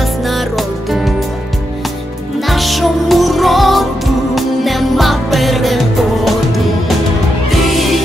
нас народу, нашому роду нема переходу. Ти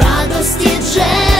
радості джерело,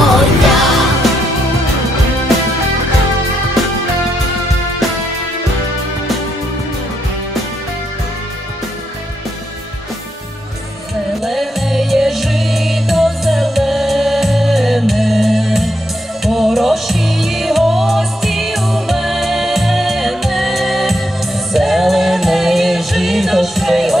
Christmas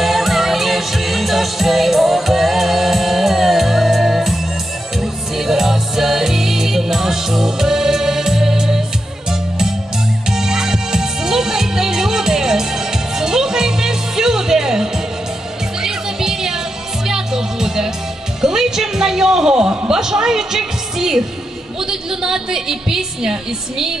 Будуть і пісня, і сміх.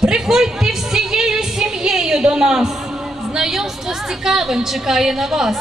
Приходьте всією сім'єю до нас. Знайомство з цікавим чекає на вас.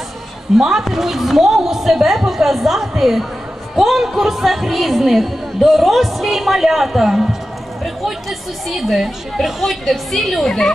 Матимуть змогу себе показати в конкурсах різних, дорослі й малята. Приходьте, сусіди, приходьте всі люди.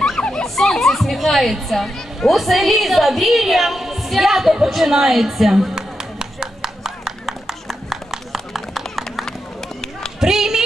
Сонце сміхається. У селі Забір'я свято починається. Прийміть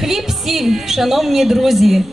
хліб сіль, шановні друзі.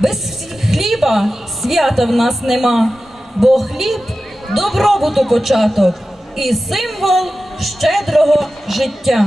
Без хліба свята в нас нема, бо хліб добробуту початок і символ щедрого життя.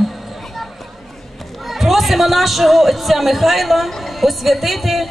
Просимо нашого отця Михайла освятити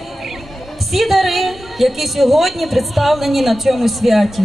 всі дари, які сьогодні представлені на цьому святі.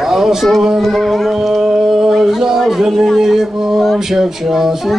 Благословен Бог, завжди нині, повсякчас і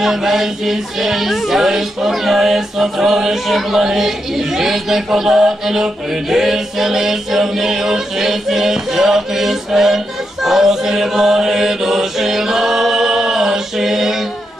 істини і живеті всі, ся сотровище благи, і жизни подателю, прийди, селися в ній учиці, святий спен, спаси Боже душі наші.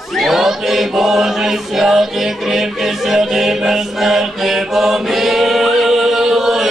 Святий Боже, святий кріпкий, святий безсмертний, помилуй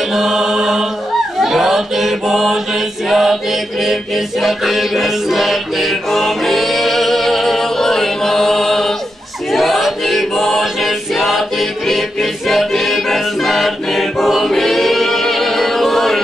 нас. Святий Боже, святий кріпкий, святий безсмертний, помилуй нас. Святий Боже, святий кріпкий, святий безсмертний, помилуй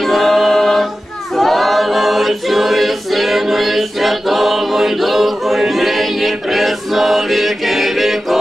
нас. Слава Отцю і Сину і Святому і Духу, і нині пресно віки віков.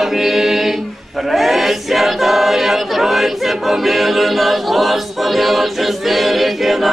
Амінь. Пресвятая Тройце, помилуй нас, Господи, очисти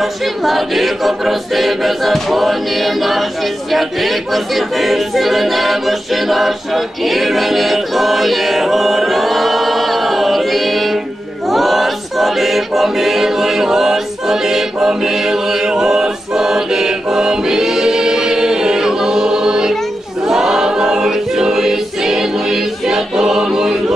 наші, владико, прости беззаконні наші, святий посвяти сили немощі наша, імені Твоє ради. Господи, помилуй, Господи, помилуй, Господи, помилуй.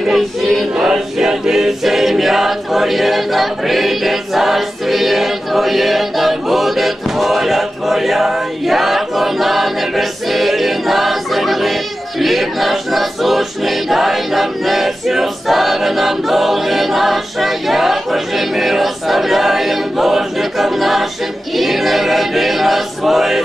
На небесі, да святиться ім'я Твоє, да прийде царствіє Твоє, да буде воля Твоя, яко на небесі і на землі. Хліб наш насущний дай нам днес і остави нам долги наша, якож і ми оставляємо должникам нашим, і не веди нас свої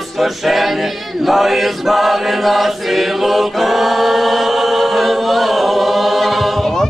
скошені, но і збави нас і лукавого.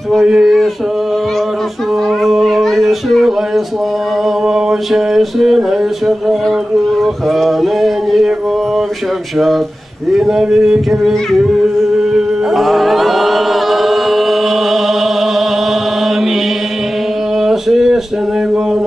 А Твоє царство, і сила, і слава Отця і Сина, і Святого Духа, нині і повсякчас, і на віки віків. Нас істинний Бог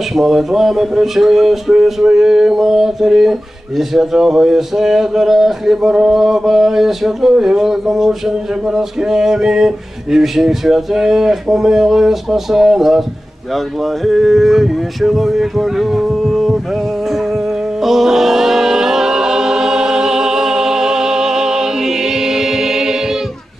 наш, молитвами причистої своєї Матері, і святого Єседора, хлібороба, і святої великомучениці Параскеві, і всіх святих помилуй, спасе нас, як благий і чоловіколюбе.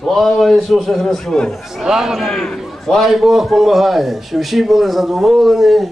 Слава Ісусу Христу! Хай Бог допомагає, щоб всі були задоволені,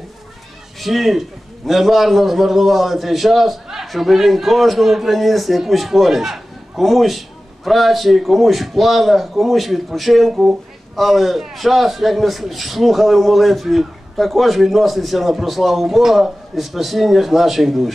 всі немарно змарнували цей час, щоб він кожному приніс якусь користь. Комусь в праці, комусь в планах, комусь відпочинку. Але час, як ми слухали в молитві, також відноситься на прославу Бога і спасіння наших душ.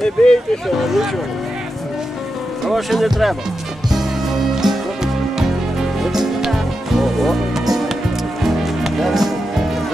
Не бійтеся, нічого. Гроші не треба. Ого.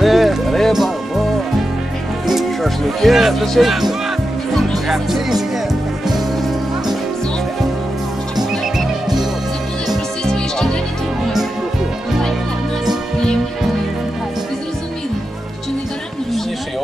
Це риба, о, шашлики,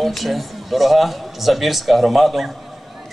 Отче, дорога Забірська громада,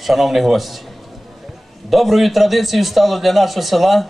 шановні гості. Доброю традицією стало для нашого села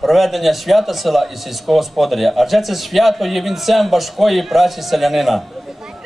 проведення свята села і сільського господаря, адже це свято є вінцем важкої праці селянина.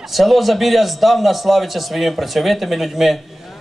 Село Забір'я здавна славиться своїми працьовитими людьми,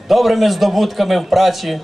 добрими здобутками в праці.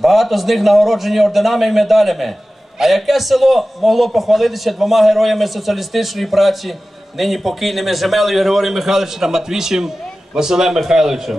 Багато з них нагороджені орденами і медалями. А яке село могло похвалитися двома героями соціалістичної праці, нині покійними Жемелою Григорієм Михайловичем та Матвійчим Василем Михайловичем?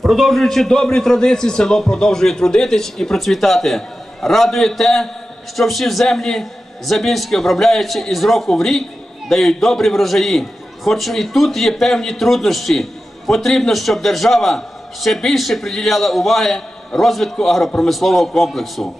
Продовжуючи добрі традиції, село продовжує трудитись і процвітати. Радує те, що всі землі Забільські, обробляючи із року в рік, дають добрі врожаї. Хоч і тут є певні труднощі, потрібно, щоб держава ще більше приділяла уваги розвитку агропромислового комплексу.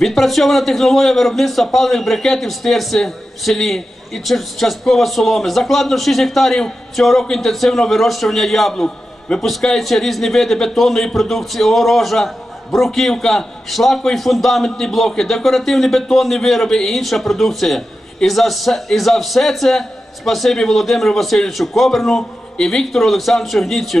Відпрацьована технологія виробництва паливних брикетів з тирси в селі і частково соломи. Закладено 6 гектарів цього року інтенсивного вирощування яблук. Випускаються різні види бетонної продукції, огорожа, бруківка, шлакові фундаментні блоки, декоративні бетонні вироби і інша продукція. І за все, і за все це спасибі Володимиру Васильовичу Коберну і Віктору Олександровичу Гніцю,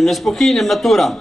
неспокійним натурам.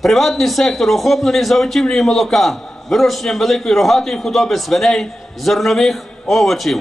Приватний сектор охоплений заготівлею молока, вирощенням великої рогатої худоби свиней, зернових овочів.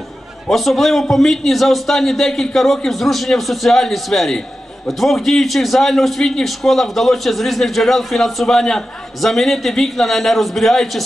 Особливо помітні за останні декілька років зрушення в соціальній сфері. Двох діючих загальноосвітніх школах вдалося з різних джерел фінансування замінити вікна на нерозберігаючі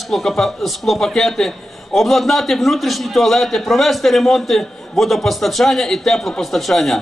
склопакети, обладнати внутрішні туалети, провести ремонти водопостачання і теплопостачання.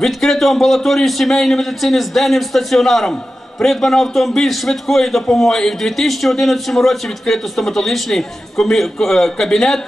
Відкрито амбулаторію сімейної медицини з денним стаціонаром. Придбано автомобіль швидкої допомоги і в 2011 році відкрито стоматологічний е, кабінет,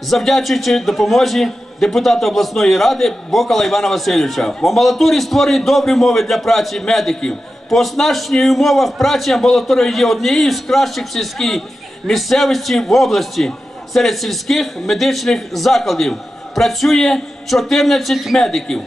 завдячуючи допомозі депутата обласної ради Бокала Івана Васильовича. В амбулаторії створені добрі умови для праці медиків. По оснащенню умовах праці амбулаторія є однією з кращих в сільській місцевості в області серед сільських медичних закладів. Працює 14 медиків.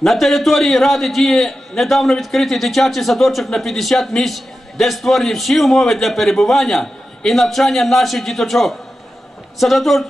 На території ради діє недавно відкритий дитячий садочок на 50 місць, де створені всі умови для перебування і навчання наших діточок.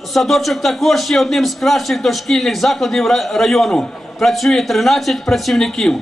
Садочок, також є одним з кращих дошкільних закладів району. Працює 13 працівників.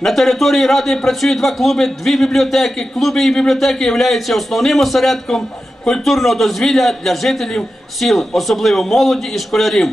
На території ради працює два клуби, дві бібліотеки. Клуби і бібліотеки являються основним осередком культурного дозвілля для жителів сіл, особливо молоді і школярів.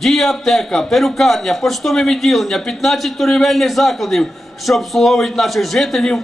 Діє аптека, перукарня, поштове відділення, 15 торгівельних закладів, що обслуговують наших жителів,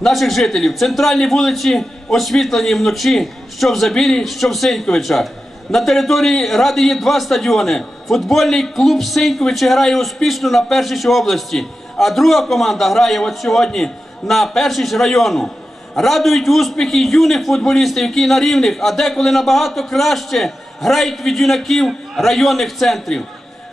наших жителів. Центральні вулиці освітлені вночі, що в Забірі, що в Сеньковичах. На території ради є два стадіони. Футбольний клуб Сеньковичі грає успішно на першій області, а друга команда грає от сьогодні на першій району. Радують успіхи юних футболістів, які на рівних, а деколи набагато краще грають від юнаків районних центрів.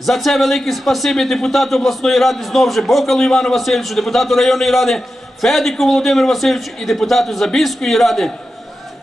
За це велике спасибі депутату обласної ради знову ж Бокалу Івану Васильовичу, депутату районної ради Федику Володимиру Васильовичу і депутату Забірської ради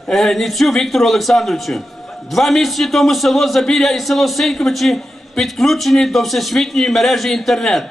е, Ніцю Віктору Олександровичу. Два місяці тому село Забіря і село Синьковичі підключені до всесвітньої мережі інтернет.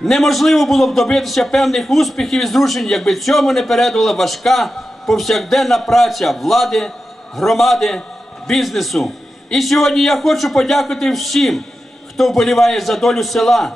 Неможливо було б добитися певних успіхів і зрушень, якби цьому не передувала важка повсякденна праця влади, громади, бізнесу. І сьогодні я хочу подякувати всім, хто вболіває за долю села,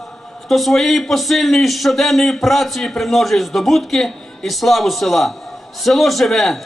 хто своєю посильною щоденною працею примножує здобутки і славу села. Село живе,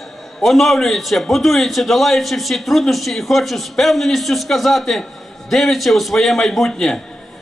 оновлюється, будується, долаючи всі труднощі, і хочу з певненістю сказати, дивиться у своє майбутнє.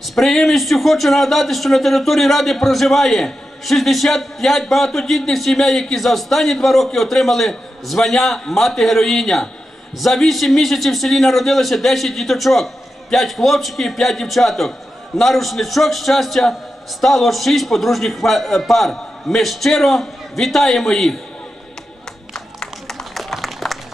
З приємністю хочу нагадати, що на території ради проживає 65 багатодітних сімей, які за останні два роки отримали звання мати героїня. За 8 місяців в селі народилося 10 діточок, 5 хлопчиків і 5 дівчаток. На рушничок щастя стало 6 подружніх е, пар. Ми щиро вітаємо їх.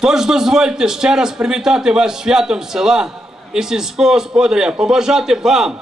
Тож дозвольте ще раз привітати вас святом села і сільського господаря, побажати вам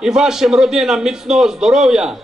і вашим родинам міцного здоров'я,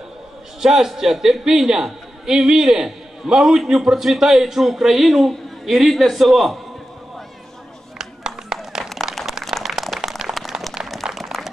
щастя, терпіння і віри, в могутню процвітаючу Україну і рідне село.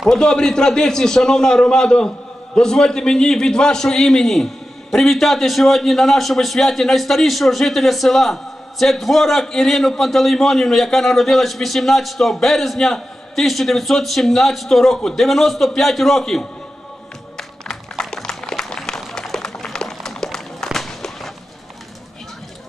По добрій традиції, шановна громада, дозвольте мені від вашого імені привітати сьогодні на нашому святі найстарішого жителя села. Це дворак Ірину Пантелеймонівну, яка народилась 18 березня 1917 року, 95 років.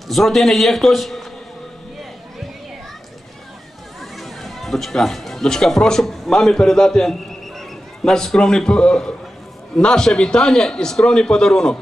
З родини є хтось? Дочка. Дочка, прошу мамі передати наш скромний, е, наше вітання і скромний подарунок.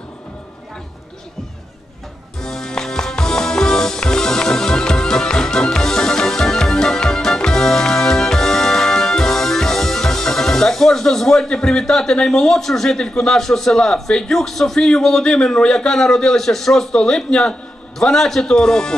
Також дозвольте привітати наймолодшу жительку нашого села Федюк Софію Володимирівну, яка народилася 6 липня 12 року.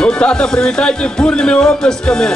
Ну, тата, привітайте бурними оплесками.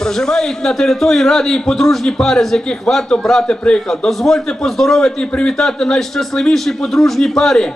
Проживають на території ради і подружні пари, з яких варто брати приклад. Дозвольте поздоровити і привітати найщасливіші подружні пари,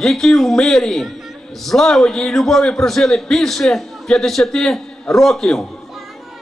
які в мирі, злагоді і любові прожили більше 50 років.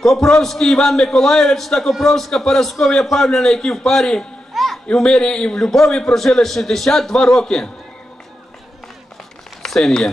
Копровський Іван Миколайович та Копровська Парасковія Павлівна, які в парі і в мирі, і в любові прожили 62 роки. Син є.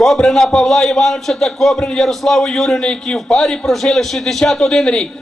Кобрина Павла Івановича та Кобрин Ярославу Юрівну, які в парі прожили 61 рік.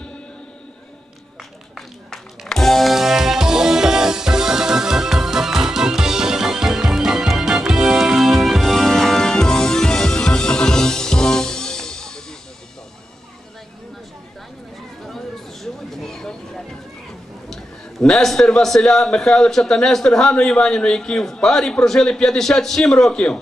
Нестер Василя Михайловича та Нестер Ганну Іванівну, які в парі прожили 57 років.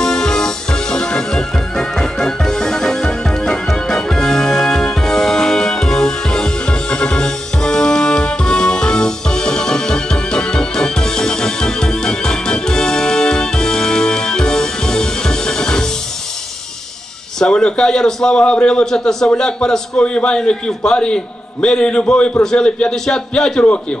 Саволюка Ярослава Гавриловича та Саволяк Параскові Іванівни, в парі мирі і любові прожили 55 років.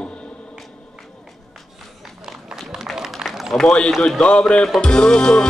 Обоє йдуть добре, по під руку.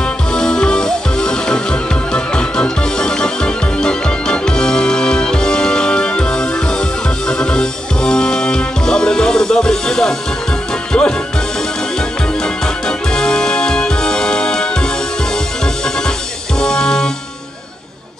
Добре, добре, добре, діда.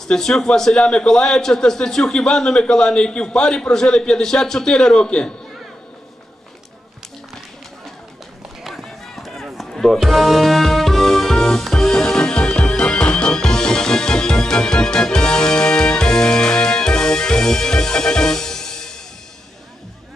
Стецюк Василя Миколаївича та Стецюк Іванну Миколаївну, які в парі прожили 54 роки. Добре.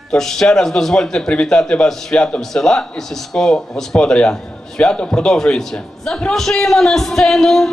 Тож ще раз дозвольте привітати вас святом села і сільського господаря. Свято продовжується. Запрошуємо на сцену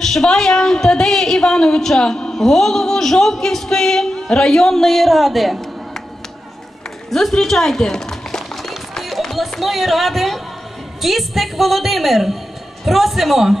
Швая Тадея Івановича, голову Жовківської районної ради. Зустрічайте Жовківської обласної ради Кістик Володимир. Просимо.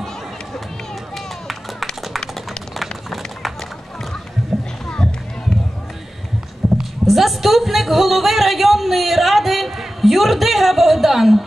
Заступник голови районної ради Юрдига Богдан.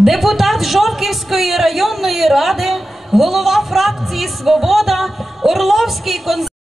Депутат Жовківської районної ради, голова фракції Свобода Орловський конс...